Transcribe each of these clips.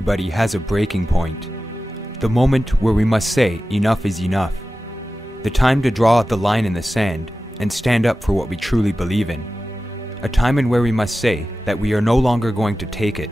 Everybody has a breaking point. The moment where we must say enough is enough. The time to draw the line in the sand and stand up for what we truly believe in. A time in where we must say that we are no longer going to take it.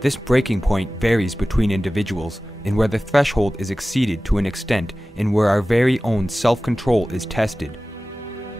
This breaking point varies between individuals in where the threshold is exceeded to an extent in where our very own self control is tested.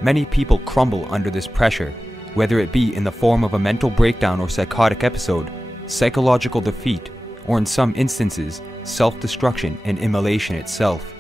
Many people crumble under this pressure, whether it be in the form of a mental breakdown or psychotic episode, psychological defeat, or in some instances, self destruction and immolation itself.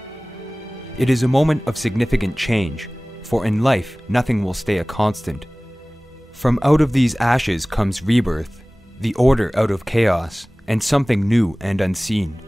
It is a moment of significant change, for in life nothing will stay a constant. From out of these ashes comes rebirth, the order out of chaos, and something new and unseen.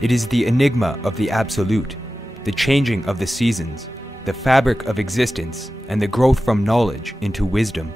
It is the enigma of the absolute, the changing of the seasons, the fabric of existence, and the growth from knowledge into wisdom.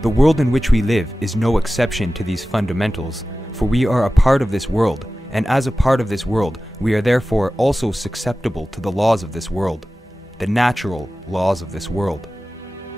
The world in which we live is no exception to these fundamentals, for we are a part of this world, and as a part of this world, we are therefore also susceptible to the laws of this world, the natural laws of this world.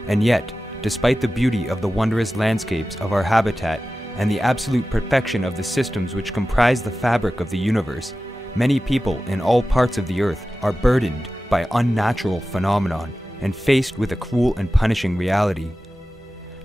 And yet, despite the beauty of the wondrous landscapes of our habitat and the absolute perfection of the systems which comprise the fabric of the universe, many people in all parts of the earth are burdened by unnatural phenomenon and faced with a cruel and punishing reality.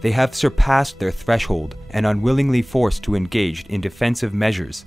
They have surpassed their threshold and unwillingly forced to engage in defensive measures.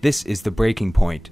This is the breaking point.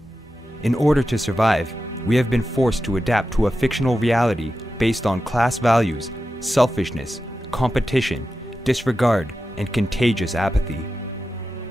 In order to survive, we have been forced to adapt to a fictional reality based on class values, selfishness, competition, disregard, and contagious apathy.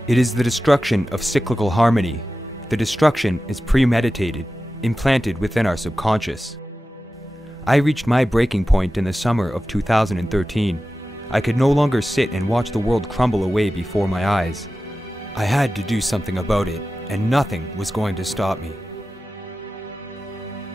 It is the destruction of cyclical harmony. The destruction is premeditated, implanted within our subconscious. I reached my breaking point in the summer of 2013. I could no longer sit and watch the world crumble away before my eyes. I had to do something about it, and nothing was going to stop me.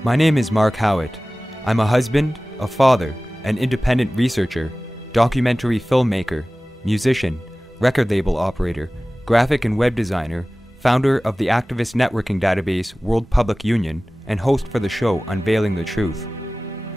My name is Mark Howitt. I'm a husband, a father, an independent researcher, documentary filmmaker, musician, record label operator, graphic and web designer, founder of the activist networking database World Public Union, and host for the show Unveiling the Truth.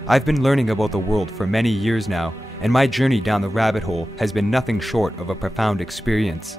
I've been learning about the world for many years now, and my journey down the rabbit hole has been nothing short of a profound experience.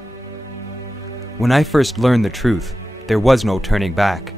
When I first learned the truth, there was no turning back.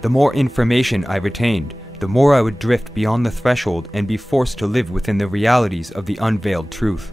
The more information I retained, the more I would drift beyond the threshold and be forced to live within the realities of the unveiled truth.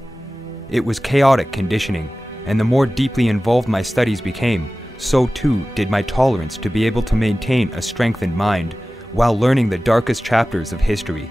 It was chaotic conditioning, and the more deeply involved my studies became, so too did my tolerance to be able to maintain a strengthened mind while learning the darkest chapters of history.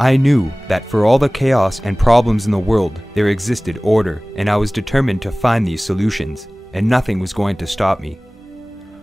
I knew that for all the chaos and problems in the world, there existed order, and I was determined to find these solutions, and nothing was going to stop me.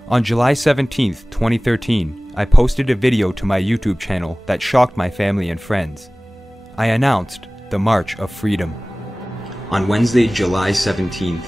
On July 17, 2013, I posted a video to my YouTube channel that shocked my family and friends. I announced the March of Freedom. On Wednesday, July 17th,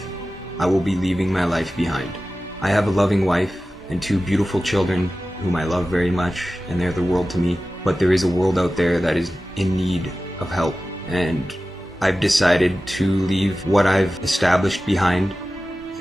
I will be leaving my life behind. I have a loving wife and two beautiful children whom I love very much, and they're the world to me. But there is a world out there that is in need of help, and I've decided to leave what I've established behind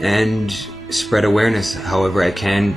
and spread awareness however I can.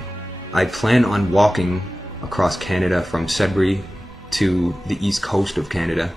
I plan on walking across Canada from Sudbury to the east coast of Canada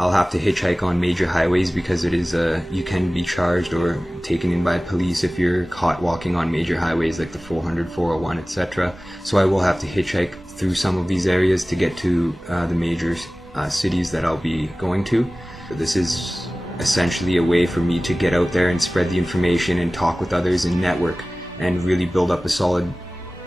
I'll have to hitchhike on major highways because it is uh, you can be charged or taken in by police if you're caught walking on major highways like the 400, 401, etc. So I will have to hitchhike through some of these areas to get to uh, the major uh, cities that I'll be going to. This is essentially a way for me to get out there and spread the information and talk with others and network and really build up a solid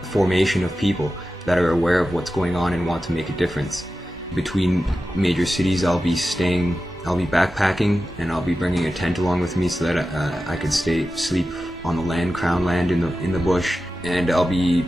formation of people that are aware of what's going on and want to make a difference between major cities, I'll be staying, I'll be backpacking, and I'll be bringing a tent along with me so that uh, I can stay sleep on the land, crown land in the in the bush, and I'll be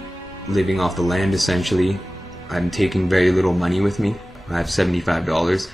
living off the land essentially. I'm taking very little money with me. I have seventy-five dollars,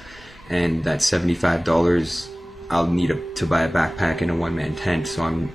and that seventy-five dollars I'll need a, to buy a backpack and a one-man tent. So I'm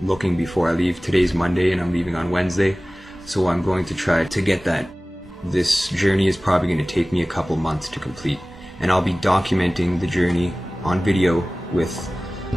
looking before I leave. Today's Monday, and I'm leaving on Wednesday, so I'm going to try to get that this journey is probably going to take me a couple months to complete, and I'll be documenting the journey on video with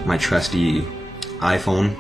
my trusty iPhone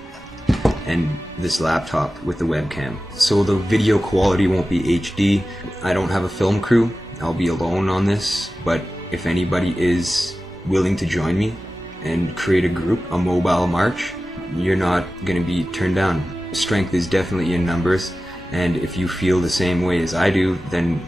and this laptop with the webcam. So the video quality won't be HD. I don't have a film crew. I'll be alone on this, but if anybody is willing to join me and create a group, a mobile march, you're not going to be turned down. strength is definitely in numbers, and if you feel the same way as I do, then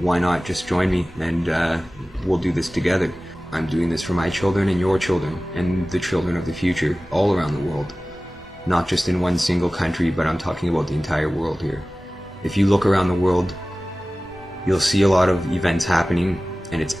why not just join me and uh, we'll do this together. I'm doing this for my children and your children and the children of the future all around the world. Not just in one single country, but I'm talking about the entire world here. If you look around the world, you'll see a lot of events happening and it's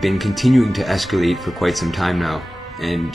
been continuing to escalate for quite some time now. And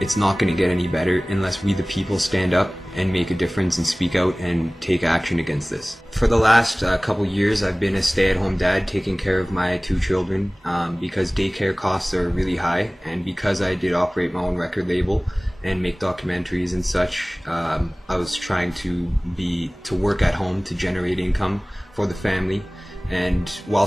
it's not going to get any better unless we the people stand up and make a difference and speak out and take action against this. For the last uh, couple years, I've been a stay-at-home dad taking care of my two children um, because daycare costs are really high, and because I did operate my own record label and make documentaries and such, um, I was trying to be to work at home to generate income for the family, and while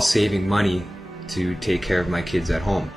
saving money to take care of my kids at home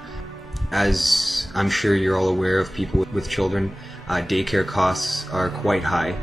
as I'm sure you're all aware of people with children, uh, daycare costs are quite high.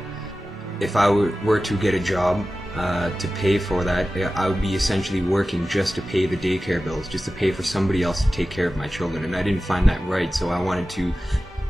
If I were to get a job uh, to pay for that, I would be essentially working just to pay the daycare bills, just to pay for somebody else to take care of my children. And I didn't find that right, so I wanted to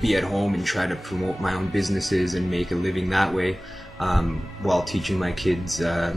be at home and try to promote my own businesses and make a living that way um, while teaching my kids. Uh,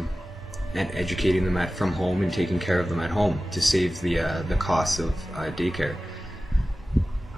and educating them at from home and taking care of them at home to save the uh, the costs of uh, daycare.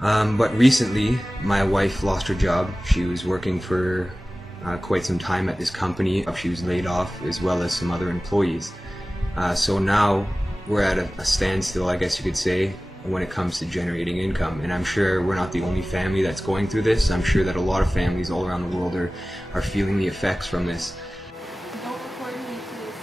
Um, but recently, my wife lost her job. She was working for uh, quite some time at this company. She was laid off, as well as some other employees. Uh, so now we're at a, a, standstill, I guess you could say, when it comes to generating income. And I'm sure we're not the only family that's going through this. I'm sure that a lot of families all around the world are, are feeling the effects from this. Don't record me, please.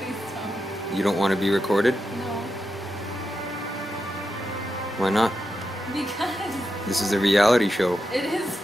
Please don't. You don't want to be recorded? No. Why not? Because. This is a reality show. It is.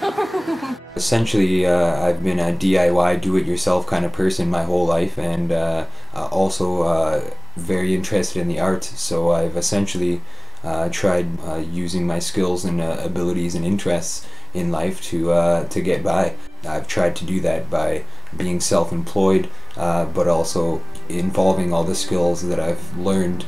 Essentially, uh, I've been a DIY, do-it-yourself kind of person my whole life, and uh, uh, also uh, very interested in the arts. So I've essentially uh, tried uh, using my skills and abilities and interests in life to to get by. I've tried to do that by being self-employed, but also involving all the skills that I've learned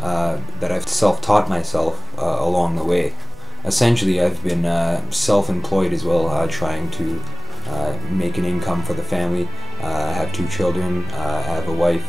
uh, that I've self-taught myself uh, along the way. Essentially, I've been uh, self-employed as well, uh, trying to uh, make an income for the family. I have two children, I have a wife,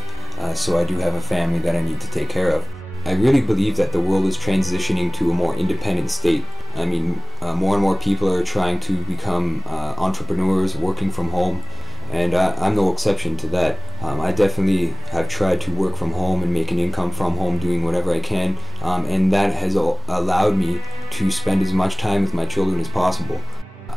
so I do have a family that I need to take care of. I really believe that the world is transitioning to a more independent state. I mean, more and more people are trying to become entrepreneurs, working from home, and uh, I'm no exception to that. Um, I definitely have tried to work from home and make an income from home doing whatever I can, um, and that has allowed me to spend as much time with my children as possible.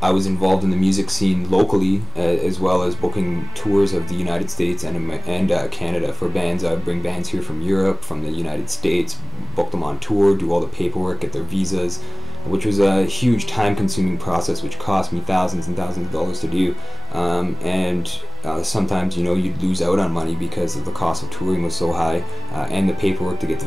I was involved in the music scene locally, uh, as well as booking tours of the United States and, and uh, Canada for bands. I would bring bands here from Europe, from the United States, book them on tour, do all the paperwork, get their visas, which was a huge time-consuming process, which cost me thousands and thousands of dollars to do. Um, and uh, sometimes, you know, you'd lose out on money because of the cost of touring was so high, uh, and the paperwork to get the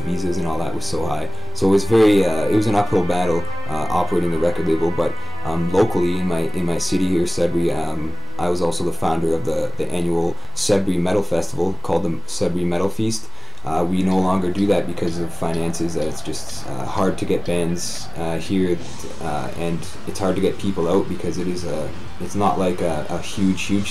visas and all that was so high. So it was very, uh, it was an uphill battle uh, operating the record label. But um, locally in my in my city here, Sudbury, um, I was also the founder of the the annual Sudbury Metal Festival called the Sudbury Metal Feast. Uh, we no longer do that because of finances. it's just uh, hard to get bands uh, here, uh, and it's hard to get people out because it is a. It's not like a, a, huge, huge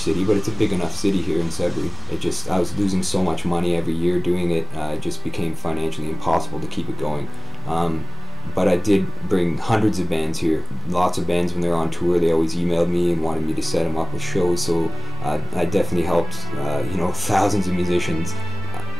city, but it's a big enough city here in Sudbury. It just I was losing so much money every year doing it. Uh, it just became financially impossible to keep it going. Um, but I did bring hundreds of bands here. Lots of bands when they're on tour, they always emailed me and wanted me to set them up with shows. So uh, I definitely helped, you know, thousands of musicians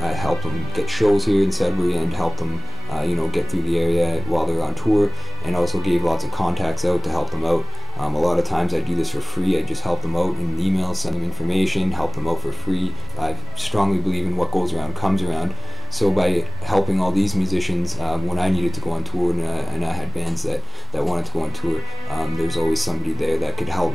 I helped them get shows here in Sudbury and helped them, uh, you know, get through the area while they're on tour, and also gave lots of contacts out to help them out. Um, a lot of times I do this for free. I just help them out in emails, send them information, help them out for free. I strongly believe in what goes around comes around. So by helping all these musicians, um, when I needed to go on tour and, uh, and, I had bands that, that wanted to go on tour, um, there's always somebody there that could help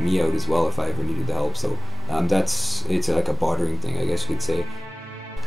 me out as well if I ever needed the help. So um, that's it's like a bartering thing, I guess you could say.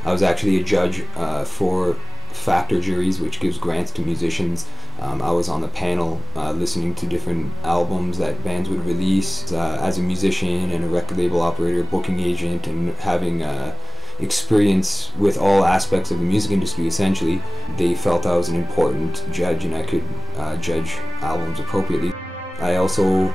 I was actually a judge uh, for FACTOR juries, which gives grants to musicians. Um, I was on the panel uh, listening to different albums that bands would release. Uh, as a musician and a record label operator, booking agent, and having uh, experience with all aspects of the music industry essentially, they felt I was an important judge and I could uh, judge albums appropriately. I also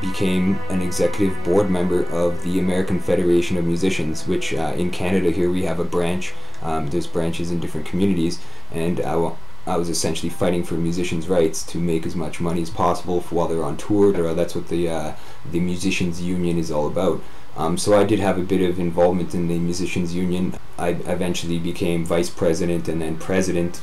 became an executive board member of the American Federation of Musicians, which uh, in Canada here we have a branch. Um, there's branches in different communities, and I, was essentially fighting for musicians' rights to make as much money as possible for while they're on tour. That's what the uh, the musicians' union is all about. Um, so I did have a bit of involvement in the musicians' union. I eventually became vice president and then president,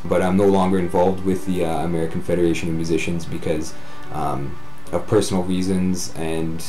but I'm no longer involved with the uh, American Federation of Musicians because um, of personal reasons and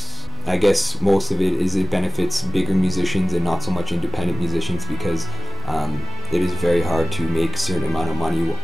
I guess most of it is it benefits bigger musicians and not so much independent musicians because um, it is very hard to make a certain amount of money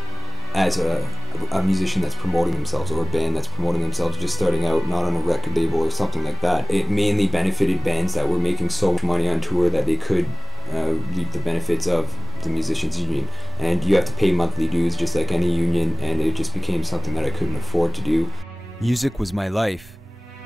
as a, a musician that's promoting themselves or a band that's promoting themselves just starting out not on a record label or something like that. It mainly benefited bands that were making so much money on tour that they could uh, reap the benefits of the musicians union. And you have to pay monthly dues just like any union and it just became something that i couldn't afford to do Music was my life,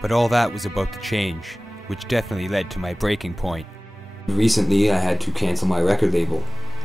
but all that was about to change, which definitely led to my breaking point. Recently, I had to cancel my record label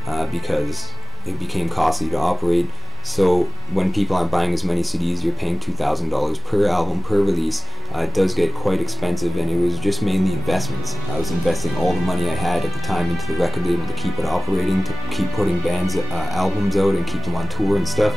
uh, because it became costly to operate. So when people aren't buying as many CDs, you're paying two thousand dollars per album per release. Uh, it does get quite expensive, and it was just mainly investments. I was investing all the money I had at the time into the record label to keep it operating, to keep putting bands' uh, albums out, and keep them on tour and stuff.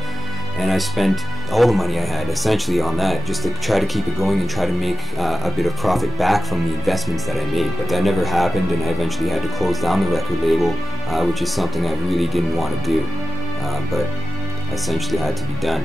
And I spent all the money I had essentially on that just to try to keep it going and try to make uh, a bit of profit back from the investments that I made. But that never happened, and I eventually had to close down the record label, uh, which is something I really didn't want to do. Uh, but essentially had to be done.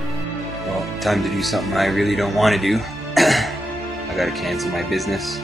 Well, time to do something I really don't want to do. I gotta cancel my business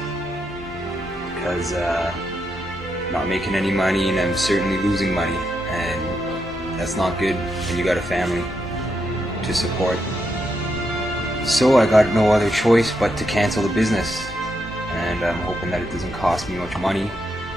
because uh, I'm not making any money and I'm certainly losing money, and that's not good when you got a family to support. So I got no other choice but to cancel the business, and I'm hoping that it doesn't cost me much money.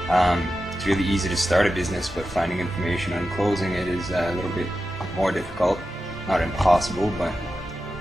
Um, it's really easy to start a business, but finding information on closing it is a little bit more difficult. Not impossible, but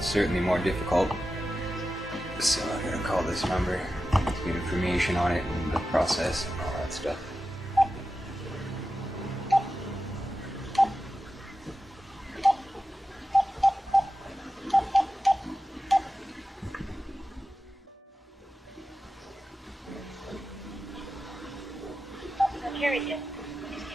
certainly more difficult. So I'm gonna call this number, to get information on it and the process and all that stuff.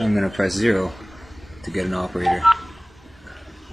Back to the previous I'm gonna press zero to get an operator.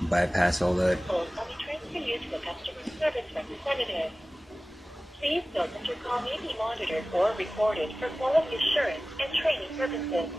Bypass all that. hold while we transfer you to a customer service representative. Please note that your call may be monitored or recorded for quality assurance and training purposes.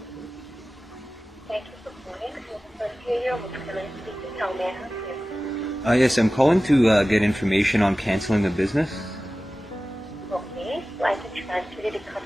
Thank you for calling. This is Ontario McMillan speaking. How may I help you? Uh, yes, I'm calling to uh, get information on canceling the business. Okay, so I can transfer you to the company's hotline,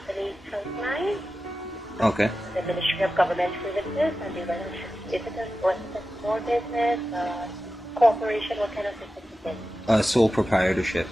Okay. the Ministry of Government Services, and the Resident Visitors or for business, uh, corporation, what kind of business is it? Uh, sole proprietorship.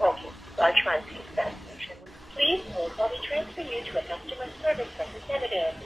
Okay, so I'll to that section. Please hold while we transfer you to a customer service representative.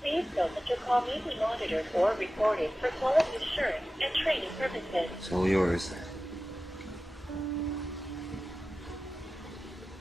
Please note that your call may be monitored or recorded for quality assurance and training purposes. It's all yours.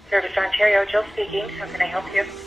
Service Ontario, Jill speaking. How can I help you?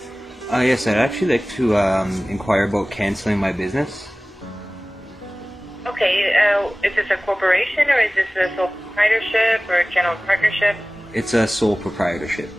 Uh, yes, I'd actually like to um, inquire about canceling my business. Okay, uh, is this a corporation or is this a sole proprietorship or a general partnership? It's a sole proprietorship.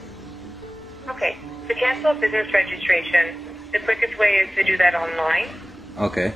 Okay, to cancel a business registration, the quickest way is to do that online. Okay.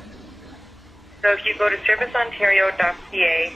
So if you go to serviceontario.ca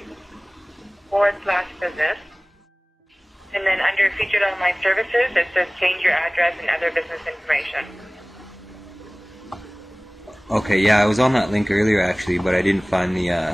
forward slash business, and then under featured online services, it says change your address and other business information. Okay, yeah, I was on that link earlier actually, but I didn't find the. Uh,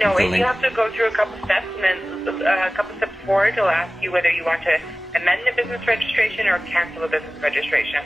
No, The you have to go through a couple steps, and then uh, a couple steps forward, it'll ask you whether you want to amend the business registration or cancel the business registration.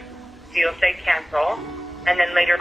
So you'll say cancel, and then later,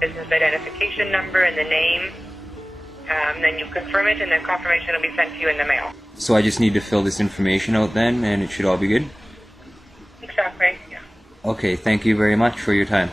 business identification number and the name. Um, then you confirm it, and then confirmation will be sent to you in the mail. so I just need to fill this information out then, and it should all be good. Exactly. Yeah. Okay, thank you very much for your time.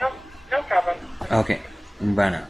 No, no problem. Okay, bye now.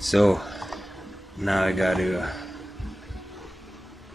So, now I gotta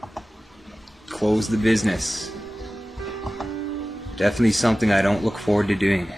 uh, close the business. Definitely something I don't look forward to doing.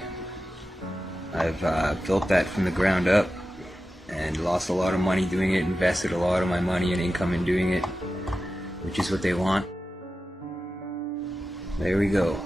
I've uh, built that from the ground up and lost a lot of money doing it, invested a lot of my money and income in doing it, which is what they want. There we go.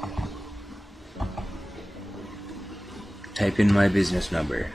Type in my business number.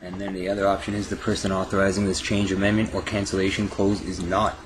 And then the other option is the person authorizing this change amendment or cancellation close is not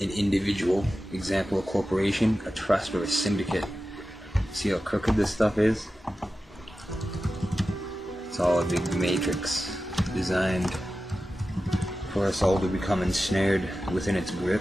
an individual, example a corporation, a trust, or a syndicate. See how crooked this stuff is? It's all a big matrix designed for us all to become ensnared within its grip.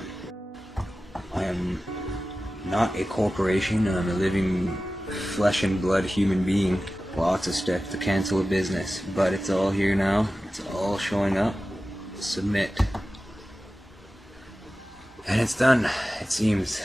I am not a corporation, I'm a living flesh and blood human being. Lots of steps to cancel a business, but it's all here now. It's all showing up. Submit. And it's done, it seems.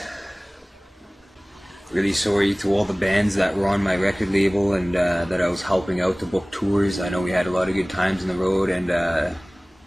Really sorry to all the bands that were on my record label and uh, that I was helping out to book tours. I know we had a lot of good times on the road, and uh,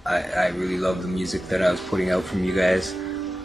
I, I really love the music that I was putting out from you guys.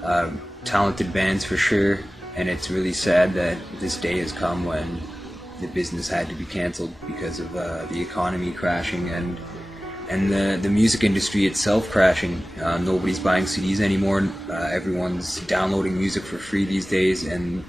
Um, talented bands for sure, and it's really sad that this day has come when the business had to be cancelled because of uh, the economy crashing and and the the music industry itself crashing. Uh, nobody's buying CDs anymore. Uh, everyone's downloading music for free these days, and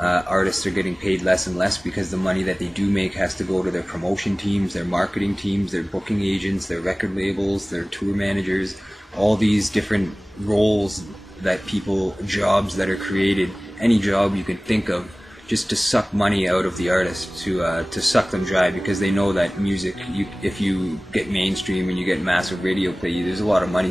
uh, artists are getting paid less and less because the money that they do make has to go to their promotion teams, their marketing teams, their booking agents, their record labels, their tour managers, all these different roles that people, jobs that are created, any job you can think of, just to suck money out of the artist, to uh, to suck them dry because they know that music, you, if you get mainstream and you get massive radio play, there's a lot of money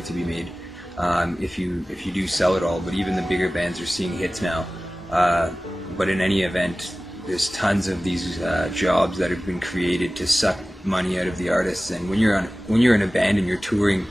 to be made um, if you if you do sell it all. But even the bigger bands are seeing hits now. Uh, but in any event, there's tons of these uh, jobs that have been created to suck money out of the artists. And when you're on, when you're in a band and you're touring,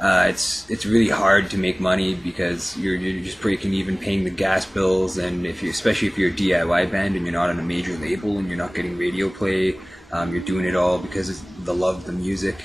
uh, it's it's really hard to make money because you're you're just breaking even paying the gas bills. And if you especially if you're a DIY band and you're not on a major label and you're not getting radio play, um, you're doing it all because of the love of the music.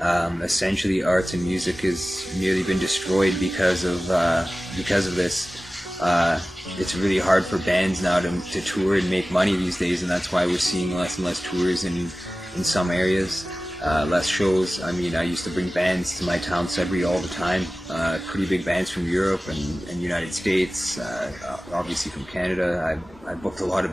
Um, essentially, arts and music has nearly been destroyed because of uh, because of this. Uh, it's really hard for bands now to, to tour and make money these days, and that's why we're seeing less and less tours in in some areas, uh, less shows. I mean, I used to bring bands to my town, Sudbury, all the time. Uh, pretty big bands from Europe and, and United States, uh, obviously from Canada. I, I booked a lot of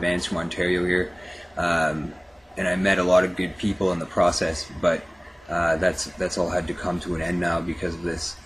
bands from Ontario here, um, and I met a lot of good people in the process. But uh, that's that's all had to come to an end now because of this.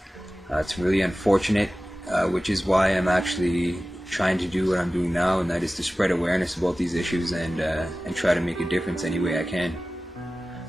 Uh, it's really unfortunate, uh, which is why I'm actually trying to do what I'm doing now, and that is to spread awareness about these issues and uh, and try to make a difference any way I can.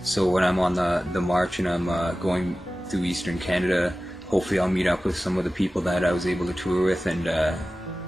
So when I'm on the the march and I'm uh, going through Eastern Canada, hopefully I'll meet up with some of the people that I was able to tour with and uh,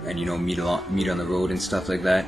and you know meet along, meet on the road and stuff like that,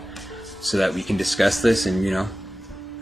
so that we can discuss this and you know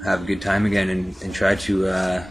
have a good time again and, and try to uh,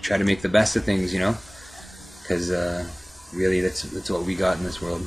try to make the best of things, you know, because uh, really that's that's what we got in this world.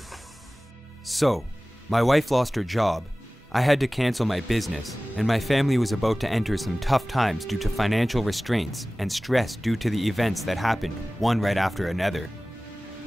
So, my wife lost her job. I had to cancel my business, and my family was about to enter some tough times due to financial restraints and stress due to the events that happened, one right after another.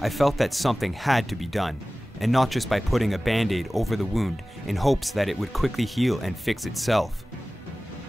I felt that something had to be done, and not just by putting a band aid over the wound in hopes that it would quickly heal and fix itself.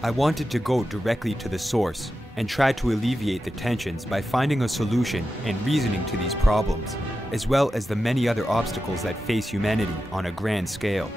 I wanted to go directly to the source and try to alleviate the tensions by finding a solution and reasoning to these problems, as well as the many other obstacles that face humanity on a grand scale.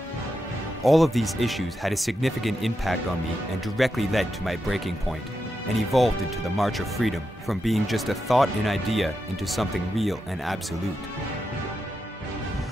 All of these issues had a significant impact on me and directly led to my breaking point, and evolved into the March of Freedom from being just a thought and idea into something real and absolute.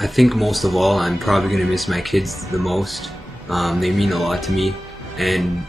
I think most of all, I'm probably going to miss my kids the most. Um, they mean a lot to me, and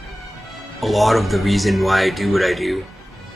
a lot of the reason why I do what I do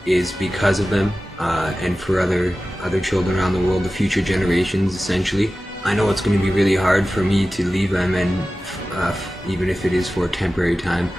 is because of them, uh, and for other other children around the world, the future generations, essentially. I know it's going to be really hard for me to leave them, and uh, even if it is for a temporary time,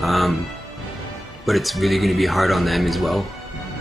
um, but it's really going to be hard on them as well.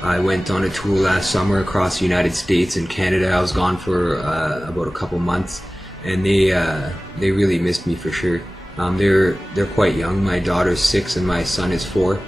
I went on a tour last summer across the United States and Canada. I was gone for uh, about a couple months, and they uh, they really missed me for sure. Um, they're they're quite young. My daughter's six and my son is four,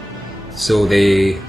so they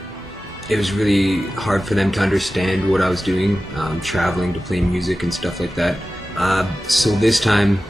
it was really hard for them to understand what I was doing, um, traveling to play music and stuff like that. Uh, so this time,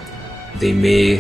they may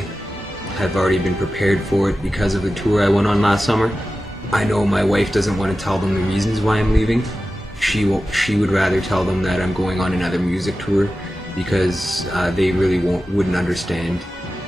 have already been prepared for it because of the tour I went on last summer. I know my wife doesn't want to tell them the reasons why I'm leaving. She will, she would rather tell them that I'm going on another music tour because uh, they really won't wouldn't understand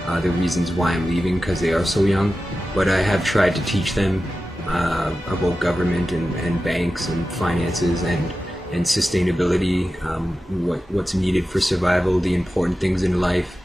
uh, the reasons why I'm leaving because they are so young. But I have tried to teach them uh, about government and, and banks and finances and and sustainability, um, what what's needed for survival, the important things in life.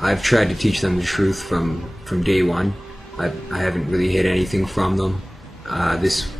I've tried to teach them the truth from from day one. I, I haven't really hid anything from them. Uh, this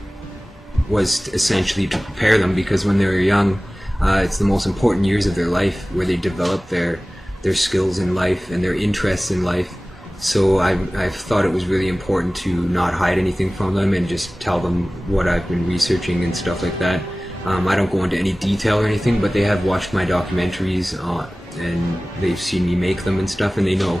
was essentially to prepare them because when they were young, uh, it's the most important years of their life where they develop their their skills in life and their interests in life. So I, I thought it was really important to not hide anything from them and just tell them what I've been researching and stuff like that. Um, I don't go into any detail or anything, but they have watched my documentaries uh, and they've seen me make them and stuff, and they know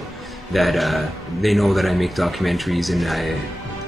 that uh, they know that I make documentaries and I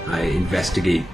I investigate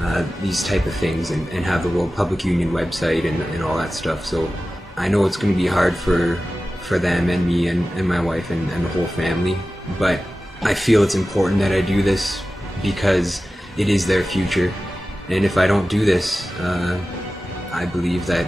uh, these type of things and, and have the World Public Union website and, and all that stuff. So I know it's going to be hard for for them and me and, and my wife and, and the whole family, but I feel it's important that I do this because it is their future, and if I don't do this, uh, I believe that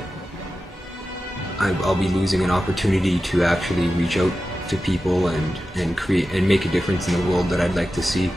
I'll be losing an opportunity to actually reach out to people and, and create and make a difference in the world that I'd like to see,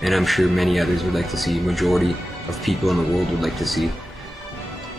and I'm sure many others would like to see. Majority of people in the world would like to see.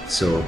So,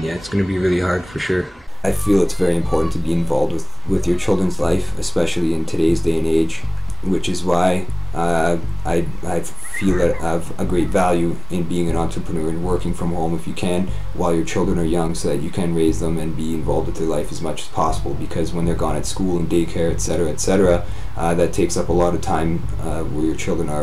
yeah, it's going to be really hard for sure. I feel it's very important to be involved with, with your children's life, especially in today's day and age, which is why uh, I, I feel that I have a great value in being an entrepreneur and working from home if you can while your children are young so that you can raise them and be involved with their life as much as possible because when they're gone at school and daycare, etc., etc., uh, that takes up a lot of time uh, where your children are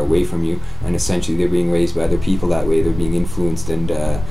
away from you and essentially they're being raised by other people that way. They're being influenced and, uh,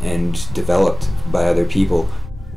and developed by other people.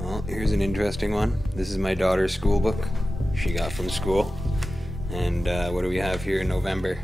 Well, here's an interesting one. This is my daughter's school book she got from school. And uh, what do we have here in November?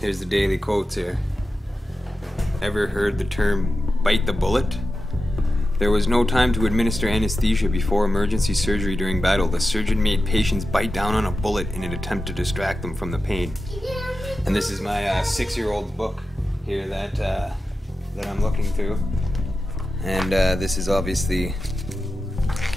Here's the daily quotes here. Ever heard the term bite the bullet? There was no time to administer anesthesia before emergency surgery during battle. The surgeon made patients bite down on a bullet in an attempt to distract them from the pain. And this is my uh, six-year-old's book here that uh, that I'm looking through. And uh, this is obviously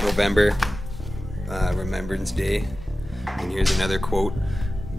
November, uh, Remembrance Day. And here's another quote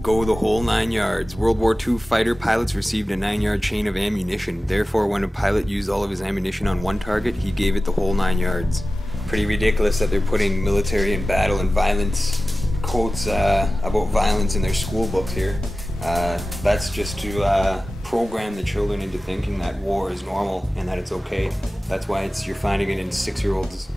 Go the whole nine yards. World War II fighter pilots received a nine yard chain of ammunition. Therefore, when a pilot used all of his ammunition on one target, he gave it the whole nine yards. Pretty ridiculous that they're putting military and battle and violence quotes uh, about violence in their school books here. Uh, that's just to uh, program the children into thinking that war is normal and that it's okay. That's why it's you're finding it in six-year-olds'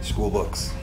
school books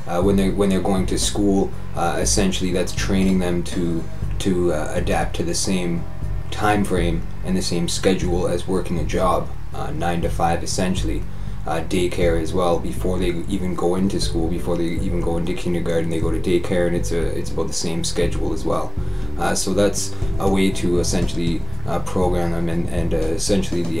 uh, when they're when they're going to school. Uh, essentially, that's training them to to uh, adapt to the same time frame and the same schedule as working a job, uh, nine to five, essentially. Uh, daycare as well before they even go into school before they even go into kindergarten they go to daycare and it's a it's about the same schedule as well uh, so that's a way to essentially uh, program them and, and uh, essentially the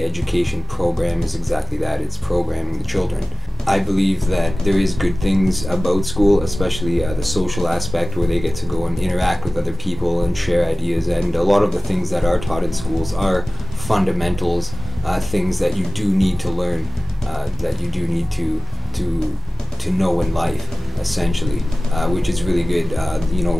education program is exactly that it's programming the children I believe that there is good things about school, especially uh, the social aspect where they get to go and interact with other people and share ideas. And a lot of the things that are taught in schools are fundamentals, uh, things that you do need to learn, uh, that you do need to to to know in life, essentially, uh, which is really good. Uh, you know,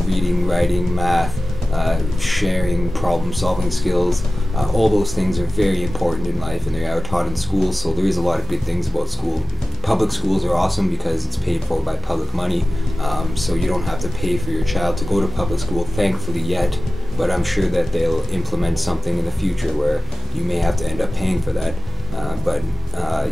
reading, writing, math, uh, sharing, problem solving skills. Uh, all those things are very important in life and they are taught in school. so there is a lot of good things about school. Public schools are awesome because it's paid for by public money, um, so you don't have to pay for your child to go to public school, thankfully, yet. But I'm sure that they'll implement something in the future where you may have to end up paying for that. Uh, but uh,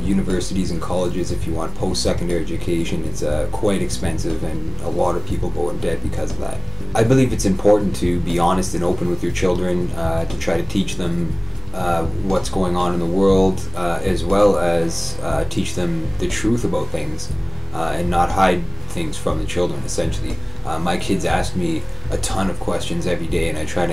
universities and colleges, if you want post-secondary education, it's uh, quite expensive, and a lot of people go in debt because of that. I believe it's important to be honest and open with your children, uh, to try to teach them uh, what's going on in the world, as well as teach them the truth about things. and not hide things from the children. Essentially, my kids ask me a ton of questions every day, and I try to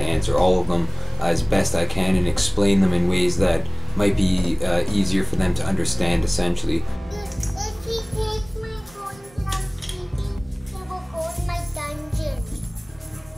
answer all of them as best I can and explain them in ways that might be uh, easier for them to understand. Essentially, If he takes my coins and I'm sleeping, he will go in my dungeon.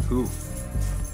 Who?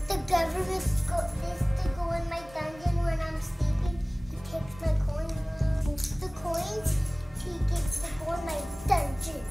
The government go, is to go in my dungeon when I'm sleeping. He takes my coins. The coins, he gets to go in my dungeon.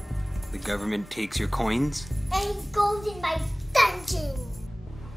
The government takes your coins? And he goes in my dungeon.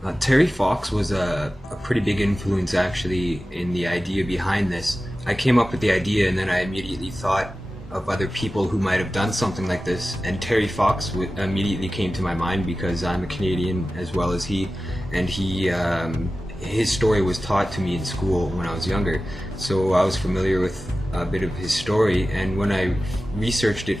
Uh, Terry Fox was a, a pretty big influence actually in the idea behind this. I came up with the idea and then I immediately thought of other people who might have done something like this. And Terry Fox w- immediately came to my mind because I'm a Canadian as well as he, and he um, his story was taught to me in school when I was younger, so I was familiar with a bit of his story. And when I researched it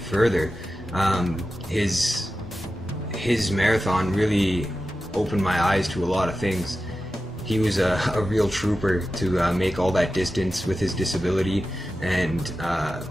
further, um, his his marathon really opened my eyes to a lot of things. He was a, a real trooper to uh, make all that distance with his disability and uh,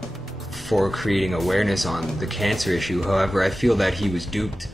for creating awareness on the cancer issue. However, I feel that he was duped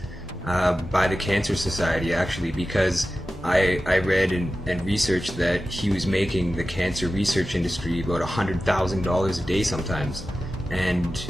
uh, by the Cancer Society actually because I, I read and, and researched that he was making the cancer research industry about $100,000 a day sometimes. And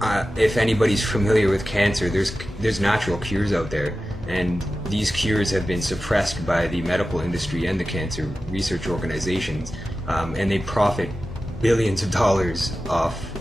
uh, if anybody's familiar with cancer, there's there's natural cures out there, and these cures have been suppressed by the medical industry and the cancer research organizations, um, and they profit billions of dollars off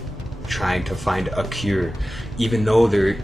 trying to find a cure, even though there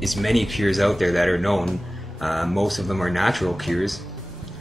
is many cures out there that are known. Uh, most of them are natural cures,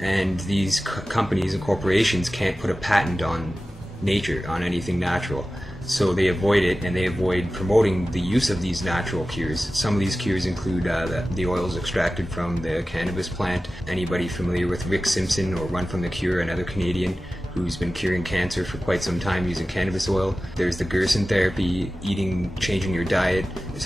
and these co- companies and corporations can't put a patent on nature, on anything natural. So they avoid it and they avoid promoting the use of these natural cures. Some of these cures include uh, the, the oils extracted from the cannabis plant. Anybody familiar with Rick Simpson or Run from the Cure, another Canadian who's been curing cancer for quite some time using cannabis oil. There's the Gerson therapy, eating, changing your diet. There's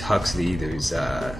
Hoxsey. There's uh,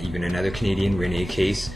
even another Canadian, Rene Caisse,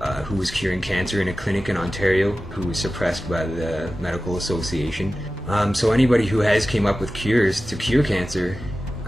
uh, who was curing cancer in a clinic in Ontario, who was suppressed by the Medical Association. Um, so anybody who has came up with cures to cure cancer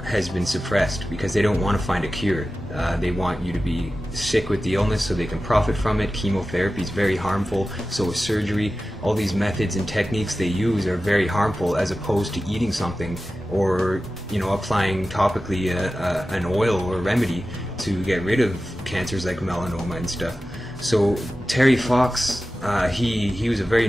has been suppressed because they don't want to find a cure. Uh, they want you to be sick with the illness so they can profit from it. Chemotherapy is very harmful. So is surgery. All these methods and techniques they use are very harmful as opposed to eating something or you know applying topically a, a, an oil or remedy to get rid of cancers like melanoma and stuff. So Terry Fox, uh, he he was a very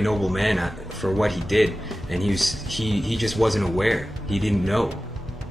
noble man uh, for what he did, and he was he he just wasn't aware. He didn't know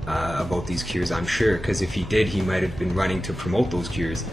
uh, about these cures. I'm sure, because if he did, he might have been running to promote those cures.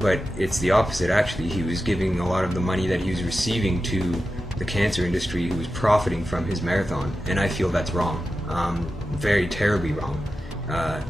But it's the opposite. Actually, he was giving a lot of the money that he was receiving to the cancer industry, who was profiting from his marathon, and I feel that's wrong. Um, very terribly wrong. Uh,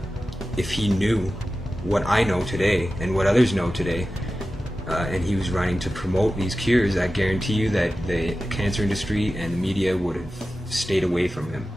if he knew what I know today and what others know today, uh, and he was running to promote these cures, I guarantee you that the cancer industry and the media would have stayed away from him.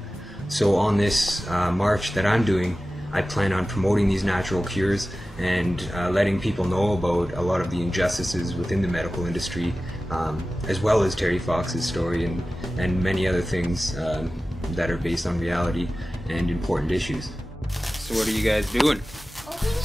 So on this uh, march that I'm doing, I plan on promoting these natural cures and uh, letting people know about a lot of the injustices within the medical industry, um, as well as Terry Fox's story and, and many other things um, that are based on reality and important issues. So what are you guys doing? Opening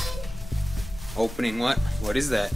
Opening what? What is that?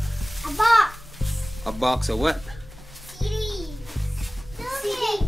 A box. A box of what? CDs. CDs.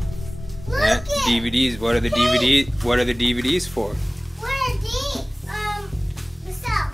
Look Yeah. DVDs. What are the Hey. DVD? What are the DVDs for? What are these? Um, the cell.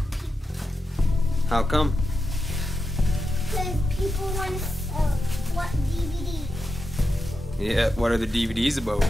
How come? Because people want to uh, what DVD. Yeah, what are the DVDs about?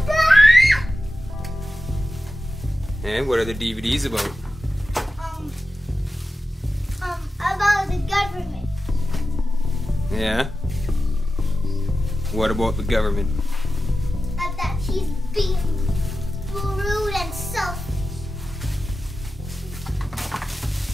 And what are the DVDs about? Yeah. What about the government? That he's being rude and selfish.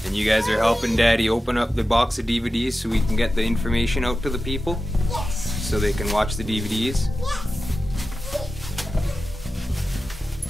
And you guys are helping Daddy open up the box of DVDs so we can get the information out to the people Yes. so they can watch the DVDs. Yes.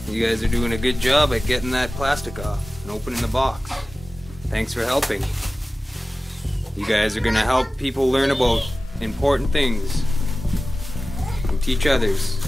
You guys are doing a good job at getting that plastic off and opening the box. Thanks for helping. You guys are gonna help people learn about important things and teach others.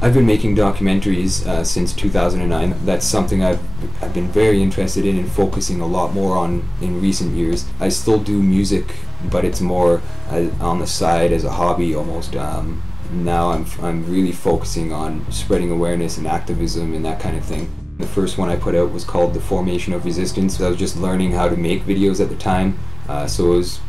I've been making documentaries uh, since 2009. That's something I've I've been very interested in and focusing a lot more on in recent years. I still do music, but it's more uh, on the side as a hobby almost. Um, now I'm I'm really focusing on spreading awareness and activism and that kind of thing. The first one I put out was called The Formation of Resistance. I was just learning how to make videos at the time, uh, so it was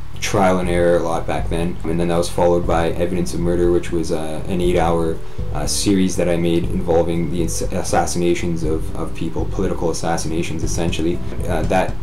trial and error a lot back then. And then that was followed by Evidence of Murder, which was uh, an eight hour uh, series that I made involving the assassinations of, of people, political assassinations essentially. Uh, that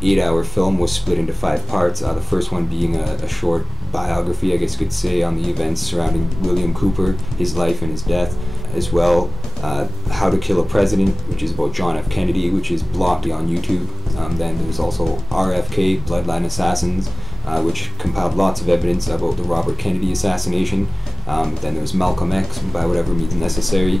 eight hour film was split into five parts, uh, the first one being a, a, short biography, I guess you could say, on the events surrounding William Cooper, his life and his death, as well. Uh, How to Kill a President, which is about John F. Kennedy, which is blocked on YouTube. Um, then there's also RFK, Bloodline Assassins, uh, which compiled lots of evidence about the Robert Kennedy assassination. Um, then there was Malcolm X, by whatever means necessary.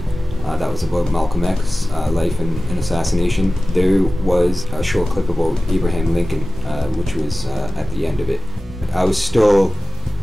Uh, that was about Malcolm X, uh, life and, and, assassination. There was a short clip about Abraham Lincoln, uh, which was uh, at the end of it. I was still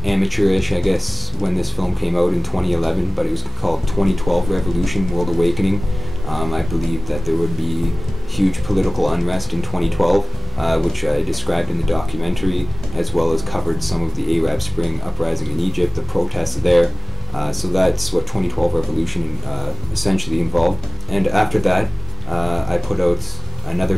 amateurish, I guess, when this film came out in 2011, but it was called 2012 Revolution World Awakening. Um, I believe that there would be huge political unrest in 2012, uh, which I described in the documentary, as well as covered some of the Arab Spring uprising in Egypt, the protests there. Uh, so that's what 2012 Revolution uh, essentially involved. And after that, uh, I put out another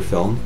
film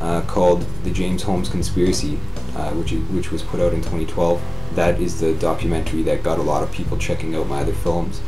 uh, called The James Holmes Conspiracy, uh, which, which was put out in 2012 that is the documentary that got a lot of people checking out my other films,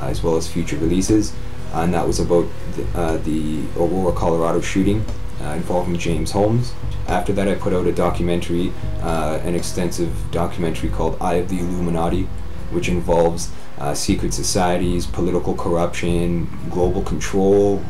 uh, as well as future releases. And that was about the, uh, the Aurora, Colorado shooting uh, involving James Holmes. After that, I put out a documentary, uh, an extensive documentary called Eye of the Illuminati, which involves uh, secret societies, political corruption, global control,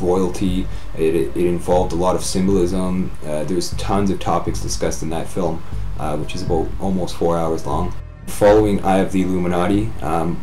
royalty. It, it, involved a lot of symbolism. There's tons of topics discussed in that film uh, which is about almost four hours long. Following Eye of the Illuminati, um,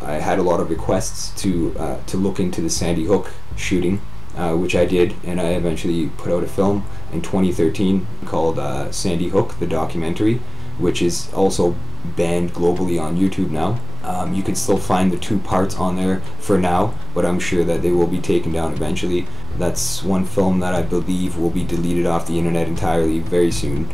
I had a lot of requests to uh, to look into the Sandy Hook shooting, uh, which I did, and I eventually put out a film in 2013 called uh, Sandy Hook, the documentary, which is also banned globally on YouTube now. Um, you can still find the two parts on there for now, but I'm sure that they will be taken down eventually. That's one film that I believe will be deleted off the internet entirely very soon,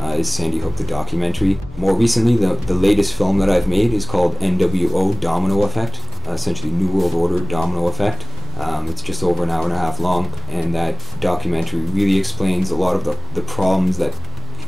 uh, is Sandy Hook the documentary. More recently, the, the latest film that I've made is called NWO Domino Effect, uh, essentially New World Order Domino Effect. Um, it's just over an hour and a half long, and that documentary really explains a lot of the, the problems that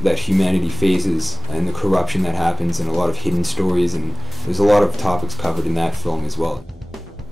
that humanity faces and the corruption that happens and a lot of hidden stories and there's a lot of topics covered in that film as well.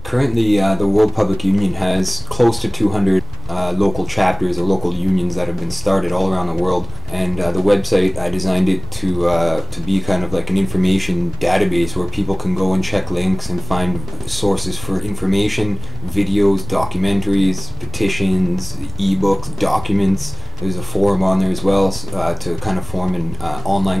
Currently, uh, the World Public Union has close to 200 uh, local chapters or local unions that have been started all around the world. And uh, the website, I designed it to uh, to be kind of like an information database where people can go and check links and find sources for information, videos, documentaries, petitions, ebooks, documents. There's a forum on there as well uh, to kind of form an uh, online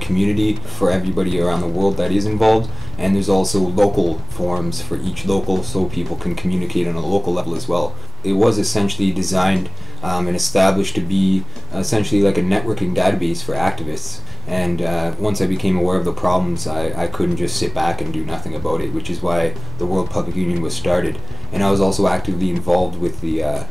community for everybody around the world that is involved. And there's also local forums for each local so people can communicate on a local level as well it was essentially designed um, and established to be essentially like a networking database for activists. And uh, once I became aware of the problems, I, I couldn't just sit back and do nothing about it, which is why the World Public Union was started. And I was also actively involved with the uh,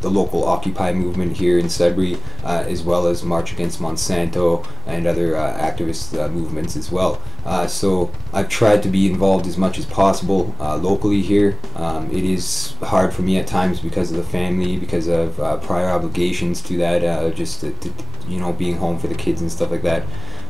the local Occupy movement here in Sudbury, uh, as well as March Against Monsanto and other uh, activist uh, movements as well. Uh, so I've tried to be involved as much as possible locally here. Um, it is hard for me at times because of the family, because of prior obligations to that, just to, to, you know being home for the kids and stuff like that.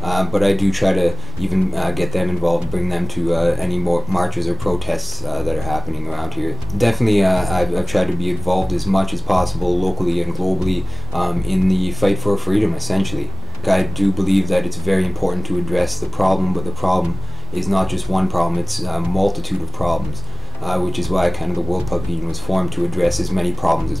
Um, but I do try to even uh, get them involved, bring them to uh, any more marches or protests uh, that are happening around here. Definitely, uh, I've, I've, tried to be involved as much as possible locally and globally um, in the fight for freedom, essentially. I do believe that it's very important to address the problem, but the problem is not just one problem, it's a multitude of problems. Uh, which is why kind of the World Public Union was formed to address as many problems as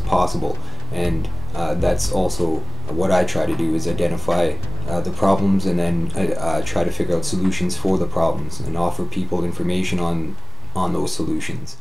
possible. And uh, that's also what I try to do is identify uh, the problems and then uh, uh, try to figure out solutions for the problems and offer people information on on those solutions.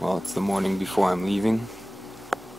Well, it's the morning before I'm leaving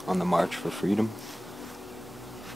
on the March for Freedom.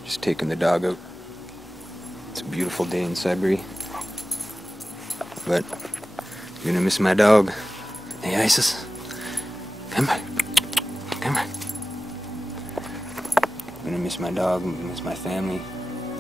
Just taking the dog out. It's a beautiful day in Sudbury. But You're gonna miss my dog. Hey, Isis. Come back. Come back. I'm gonna miss my dog, I'm gonna miss my family,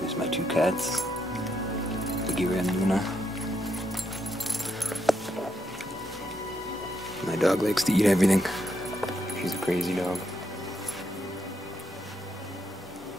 miss my two cats. Boogie and Luna. My dog likes to eat everything. She's a crazy dog.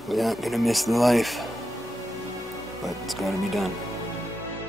We're not gonna miss the life, but it's gotta be done.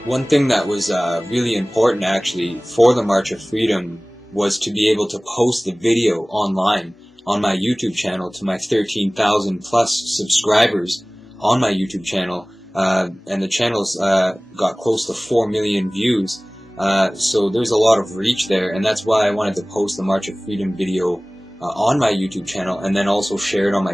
One thing that was uh, really important actually for the March of Freedom was to be able to post the video online on my YouTube channel to my 13,000 plus subscribers on my YouTube channel. Uh, and the channel's uh, got close to 4 million views. Uh, so there's a lot of reach there, and that's why I wanted to post the March of Freedom video uh, on my YouTube channel and then also share it on my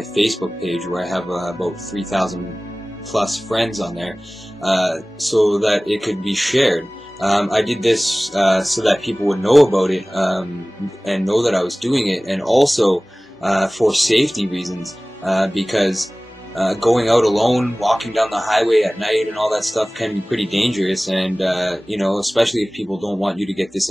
Facebook page where I have uh, about 3,000 plus friends on there uh, so that it could be shared. Um, I did this uh, so that people would know about it um, and know that I was doing it, and also uh, for safety reasons uh, because uh, going out alone, walking down the highway at night, and all that stuff can be pretty dangerous. And uh, you know, especially if people don't want you to get this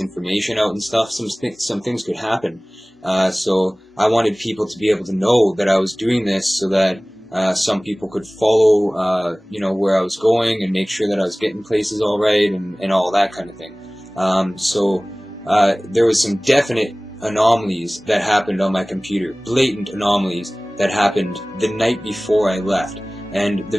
information out and stuff, some th- some things could happen. Uh, so I wanted people to be able to know that I was doing this, so that uh, some people could follow, uh, you know, where I was going and make sure that I was getting places all right and, and all that kind of thing. Um, so uh, there was some definite anomalies that happened on my computer, blatant anomalies that happened the night before I left. And the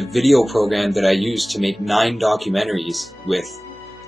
video program that I used to make nine documentaries with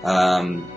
um,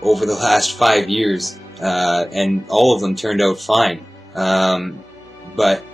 over the last five years, uh, and all of them turned out fine. Um, but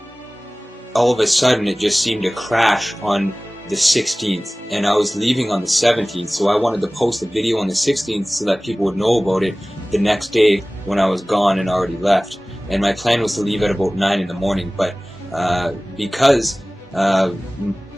all of a sudden, it just seemed to crash on the 16th, and I was leaving on the 17th, so I wanted to post a video on the 16th so that people would know about it the next day when I was gone and already left. And my plan was to leave at about 9 in the morning, but uh, because uh,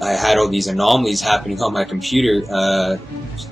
I had all these anomalies happening on my computer, uh,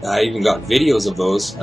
I even got videos of those.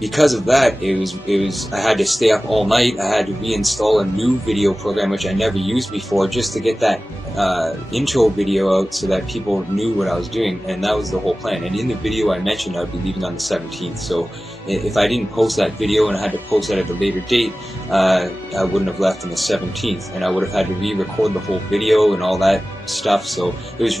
Because of that, it was it was I had to stay up all night. I had to reinstall a new video program which I never used before just to get that uh, intro video out so that people knew what I was doing, and that was the whole plan. And in the video I mentioned I'd be leaving on the 17th, so if I didn't post that video and I had to post that at a later date, uh, I wouldn't have left on the 17th, and I would have had to re-record the whole video and all that stuff. So it was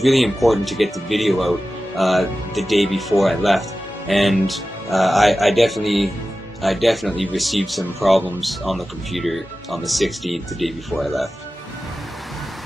really important to get the video out uh, the day before I left, and Uh, I, I definitely I definitely received some problems on the computer on the 16th, the day before I left.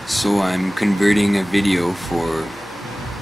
So I'm converting a video for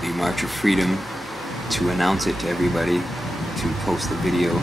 the March of Freedom to announce it to everybody, to post the video,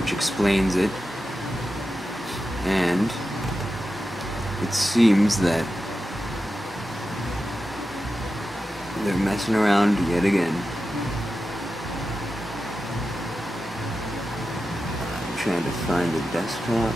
which explains it. And it seems that they're messing around yet again. Trying to find the desktop.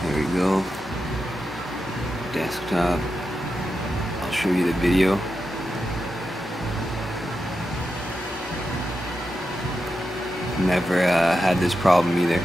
There we go. Desktop. I'll show you the video. Never uh, had this problem either.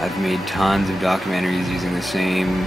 I've made tons of documentaries using the same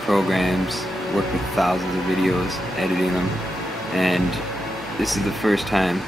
programs, worked with thousands of videos, editing them, and this is the first time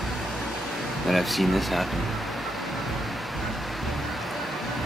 that I've seen this happen.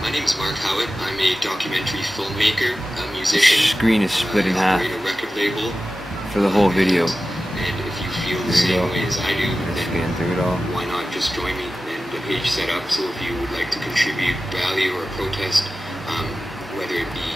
My name is Mark Howitt. I'm a documentary filmmaker, a musician. The screen is split I in half a record label. for the whole video. And if you feel the same way as I do, then through it all. why not just join me and the page set up so if you would like to contribute value or protest um, whether it be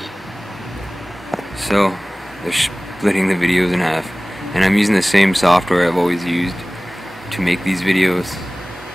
So they're splitting the videos in half, and I'm using the same software I've always used to make these videos.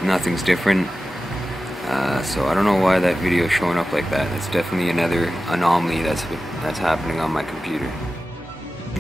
Nothing's different. Uh, so I don't know why that video is showing up like that. It's definitely another anomaly that's that's happening on my computer.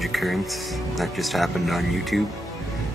Occurrence that just happened on YouTube.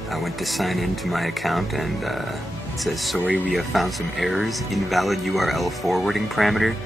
I went to sign into my account and uh, it says sorry we have found some errors, invalid URL forwarding parameter,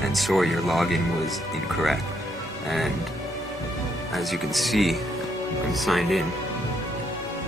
and sorry your login was incorrect. And as you can see, I'm signed in.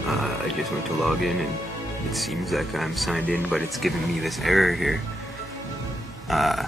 Uh, I just went to log in and it seems like I'm signed in, but it's giving me this error here. Uh,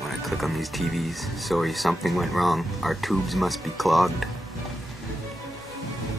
when I click on these TVs, sorry, something went wrong. Our tubes must be clogged.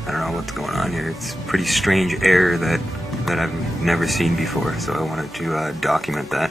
I don't know what's going on here. It's a pretty strange error that that I've never seen before, so I wanted to uh, document that.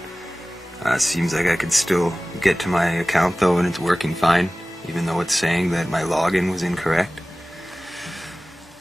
Uh, seems like I could still get to my account though, and it's working fine, even though it's saying that my login was incorrect.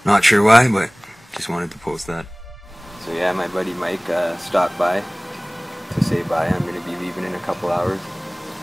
Not sure why, but just wanted to post that. So yeah, my buddy Mike uh, stopped by to say bye. I'm going to be leaving in a couple hours,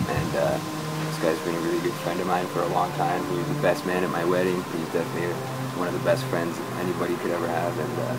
and uh, this guy's been a really good friend of mine for a long time. He was the best man at my wedding. He's definitely one of the best friends anybody could ever have, and, uh,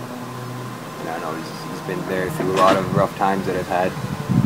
I know he's, he's been there through a lot of rough times that I've had,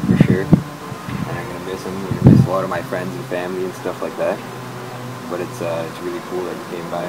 for sure. And I'm gonna miss him. I'm gonna miss a lot of my friends and family and stuff like that. But it's uh, it's really cool that he came by,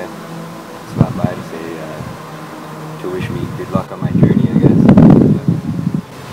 stopped by to say uh, to wish me good luck on my journey, I guess.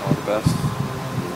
All the best.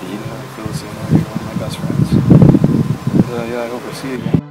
Indeed. I feel the same way. You're one of my best friends. And, uh, yeah, I hope I see you again.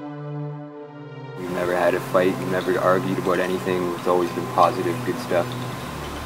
We've never had a fight. We've never argued about anything. It's always been positive, good stuff.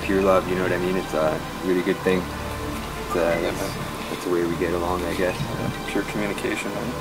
Pure love, you know what I mean? It's a really good thing. It's, uh, Yeah, that's, that's the way we get along, I guess. Yeah, pure communication, man.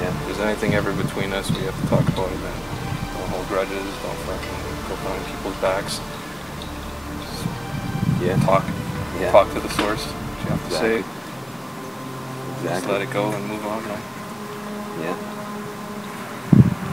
Yeah. If there's anything ever between us, we have to talk about it, man. Don't hold grudges. Don't fucking behind people's backs. Just Yeah. talk. Yeah. Talk to the source. What you have to Exactly. say. Just Exactly. let it go and move on, man. Yeah.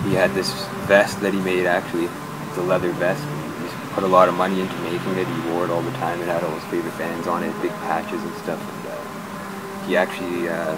He had this vest that he made actually. It's a leather vest. He put a lot of money into making it. He wore it all the time. It had all his favorite bands on it, big patches and stuff. And, uh, he actually uh,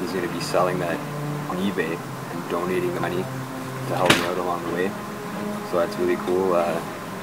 he's going to be selling that on eBay and donating the money to help me out along the way. So that's really cool. Uh,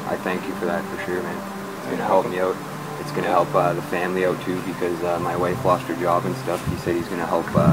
I thank you for that for sure, man. It's to help me out. It's going to help uh, the family out too because uh, my wife lost her job and stuff. He said he's going to help uh,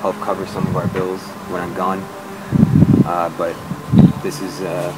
help cover some of our bills when I'm gone. Uh, but this is uh,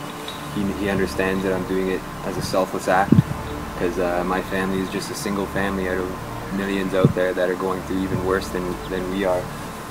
he, he understands that I'm doing it as a selfless act because my family is just a single family out of millions out there that are going through even worse than than we are,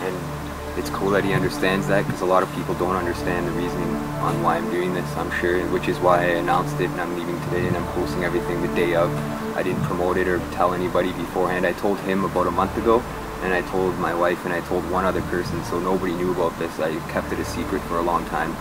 and it's cool that he understands that because a lot of people don't understand the reasoning on why I'm doing this. I'm sure, which is why I announced it and I'm leaving today and I'm posting everything the day of. I didn't promote it or tell anybody beforehand. I told him about a month ago, and I told my wife and I told one other person, so nobody knew about this. I kept it a secret for a long time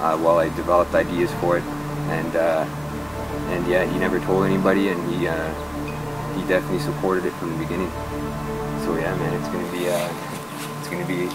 uh, while I developed ideas for it, and uh, and yeah, he never told anybody, and he uh, he definitely supported it from the beginning. So yeah, man, it's gonna be uh, gonna be.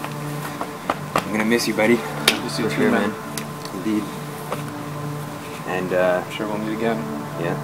I'm gonna miss you, buddy. Miss you For too, sure, man. man. Indeed. And uh, I'm sure we'll meet again. yeah,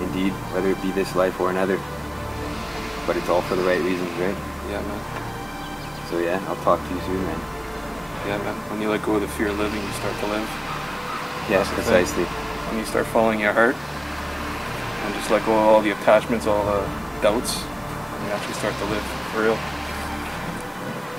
indeed, whether it be this life or another. But it's all for the right reasons, right? Yeah, man. So yeah, I'll talk to you soon, man. Yeah, man. When you let go of the fear of living, you start to live. Yes, That's precisely. When you start following your heart and just let go of all the attachments, all the doubts, and you actually start to live for real.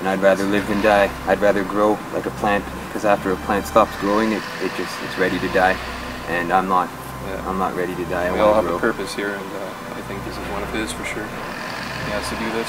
And I'd rather live than die. I'd rather grow like a plant, because after a plant stops growing, it, it just it's ready to die. And I'm not. Yeah. I'm not ready to die. I we all have to a purpose here, and uh, I think this is one of his for sure. He has to do this.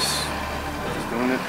He's doing it.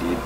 Indeed.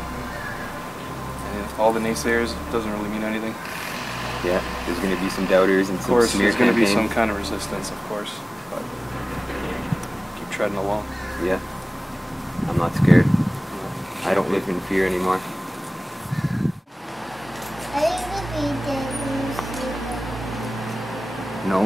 And all the naysayers doesn't really mean anything. Yeah. There's gonna be some doubters and Of course, smear there's going to be some kind of resistance, of course, but keep treading along. Yeah. I'm not scared. I don't live in fear anymore. Are you gonna be dead when you see them? No.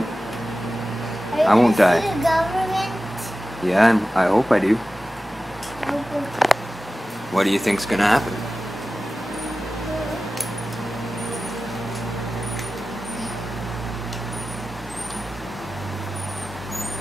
I won't die. sue the government? Yeah, I'm, I hope I do. What do you think's gonna happen?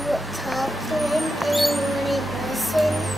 We'll talk to him and he wouldn't listen.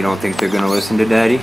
You don't think they're gonna listen to Daddy?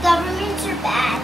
Governments are bad.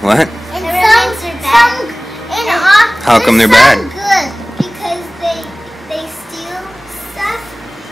What? And some, some, in office, How come they're some bad? good because they they steal stuff.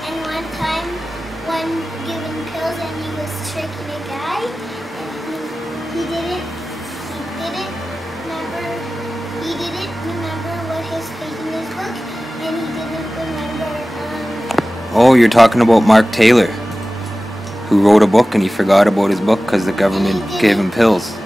And one time, one given pills and he was tricking a guy, and he, he didn't he didn't remember he didn't remember what his page in his book, and he didn't remember um Oh, you're talking about Mark Taylor, who wrote a book and he forgot about his book because the government gave him pills.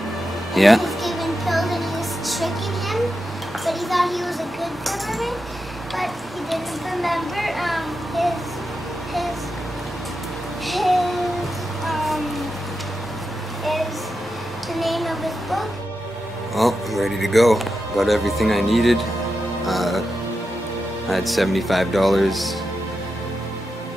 Yeah. he was given pills and he was tricking him, but he thought he was a good government, but he didn't remember um his his his um his the name of his book. Well, I'm ready to go. got everything I needed. Uh, I had $75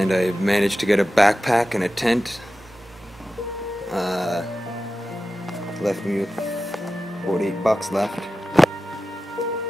and I managed to get a backpack and a tent. Uh, left me with about eight bucks left.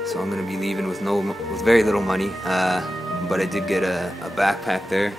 So I'm gonna be leaving with no, with very little money. Uh, but I did get a, a backpack there.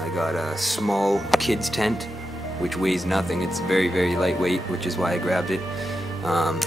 I got a small kids tent, which weighs nothing. It's very, very lightweight, which is why I grabbed it. Um,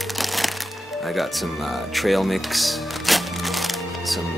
I got some uh, trail mix, some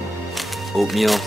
oatmeal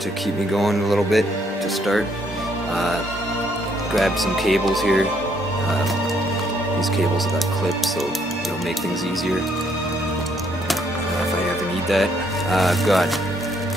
to keep me going a little bit to start. Uh, grabbed some cables here. Uh, these cables have got clips, so it'll make things easier uh, if I ever need that. Uh, I've got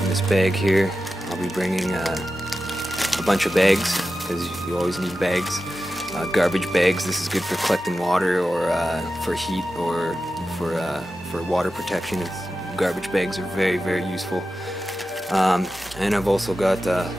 in this bag here. I'll be bringing uh, a bunch of bags because you always need bags. Uh, garbage bags. This is good for collecting water or uh, for heat or for uh, for water protection. It's, garbage bags are very very useful. Um, and I've also got uh,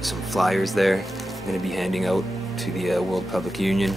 some flyers there. I'm going to be handing out to the uh, World Public Union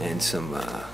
and some uh,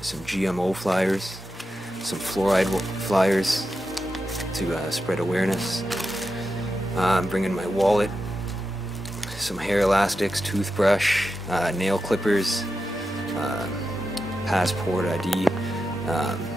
some GMO flyers, some fluoride flyers to uh, spread awareness. I'm bringing my wallet, some hair elastics, toothbrush, uh, nail clippers, uh, passport ID. Um,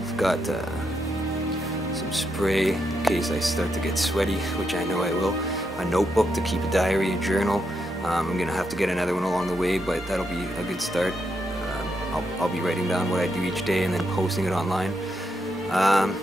I've got uh, spray in case I start to get sweaty, which I know I will. A notebook to keep a diary, a journal. Um, I'm gonna have to get another one along the way, but that'll be a good start. Um, I'll, I'll be writing down what I do each day and then posting it online. Um,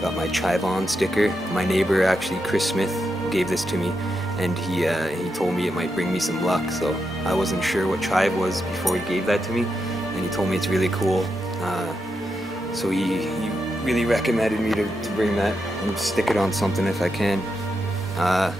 got my Chive On sticker. My neighbor, actually, Chris Smith, gave this to me, and he uh, he told me it might bring me some luck. So I wasn't sure what Chive was before he gave that to me, and he told me it's really cool. Uh, so he, he really recommended me to, to bring that and stick it on something if I can. Uh,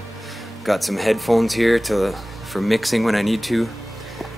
got some headphones here to for mixing when I need to.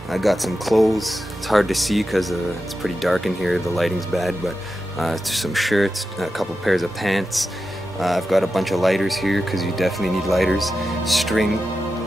I got some clothes. It's hard to see because uh, it's pretty dark in here. The lighting's bad, but uh, some shirts, a couple pairs of pants. Uh, I've got a bunch of lighters here because you definitely need lighters. String.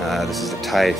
Uh, this is to tie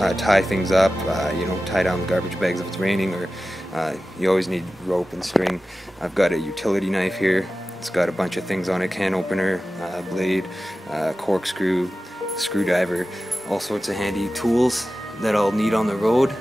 uh, tie things up. Uh, you know, tie down the garbage bags if it's raining, or uh, you always need rope and string. I've got a utility knife here. It's got a bunch of things on it: can opener, uh, blade, uh, corkscrew, screwdriver, all sorts of handy tools that I'll need on the road,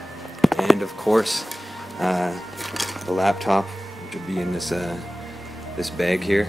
and of course, uh, the laptop, which will be in this uh, this bag here,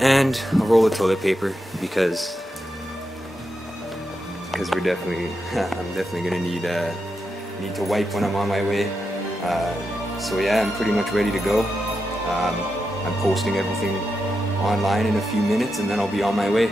and a roll of toilet paper because because we're definitely I'm definitely gonna need uh, need to wipe when I'm on my way. Uh, so yeah, I'm pretty much ready to go. Um, I'm posting everything online in a few minutes, and then I'll be on my way.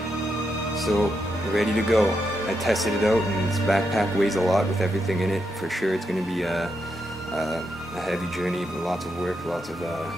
So ready to go. I tested it out, and this backpack weighs a lot with everything in it. For sure, it's going to be a, a, a heavy journey, lots of work, lots of. Uh,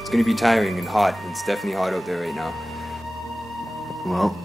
it's going to be tiring and hot. It's definitely hot out there right now. Well,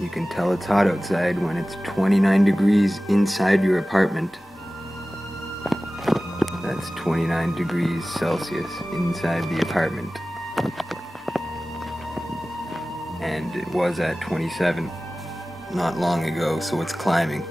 you can tell it's hot outside when it's 29 degrees inside your apartment. That's 29 degrees Celsius inside the apartment. And it was at 27 not long ago, so it's climbing.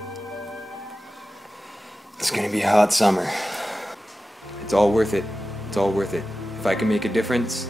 It's gonna be a hot summer. It's all worth it. It's all worth it. If I can make a difference,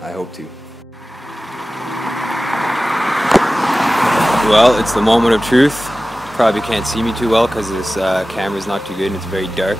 I hope to. Well, it's the moment of truth. Probably can't see me too well because this uh, camera's not too good and it's very dark.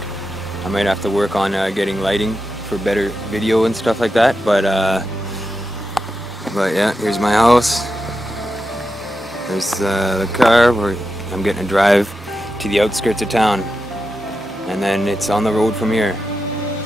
I might have to work on uh, getting lighting for better video and stuff like that. But uh, but yeah, here's my house. There's uh, the car where I'm getting to drive to the outskirts of town, and then it's on the road from here.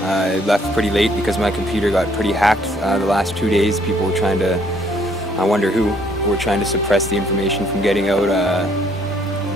I left pretty late because my computer got pretty hacked uh, the last two days. People were trying to, I wonder who, were trying to suppress the information from getting out. Uh,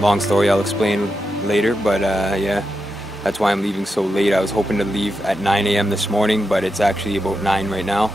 long story, I'll explain later, but uh, yeah, that's why I'm leaving so late. I was hoping to leave at 9 a.m. this morning, but it's actually about 9 right now,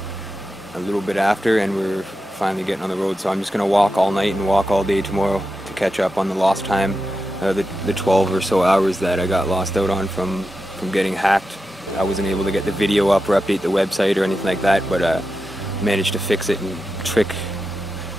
a little bit after, and we're finally getting on the road. So I'm just gonna walk all night and walk all day tomorrow to catch up on the lost time, uh, the, the 12 or so hours that I got lost out on from from getting hacked. I wasn't able to get the video up or update the website or anything like that, but uh, managed to fix it and trick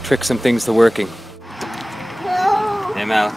trick some things to working. Whoa! Hey Mal.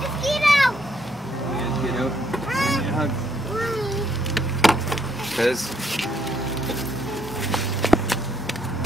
Let's get out! Let's get out. hug. Because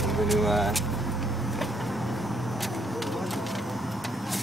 I'm going to uh,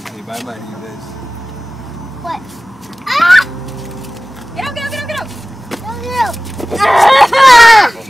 say bye bye to you guys. What? Ah! Get out, get out, get out, get out! No,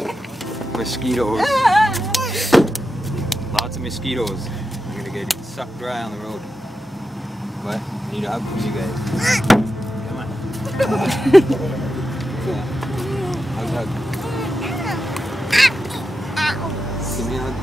no. Mosquitoes. Lots of mosquitoes. I'm gonna get sucked dry on the road. But I need a hug from you guys. Come on. Yeah. Hug. Give me a hug.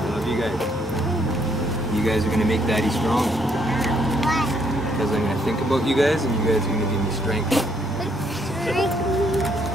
I love you guys. You guys are gonna make daddy strong. Because I'm gonna think about you guys and you guys are gonna give me strength.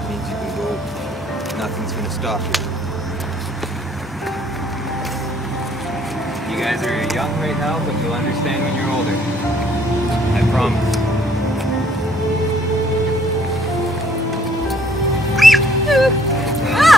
means you can go. Nothing's gonna stop you. You guys are young right now, but you'll understand when you're older. I promise.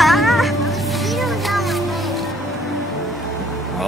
啊。你怎么知我妹妹好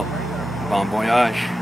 棒绑腰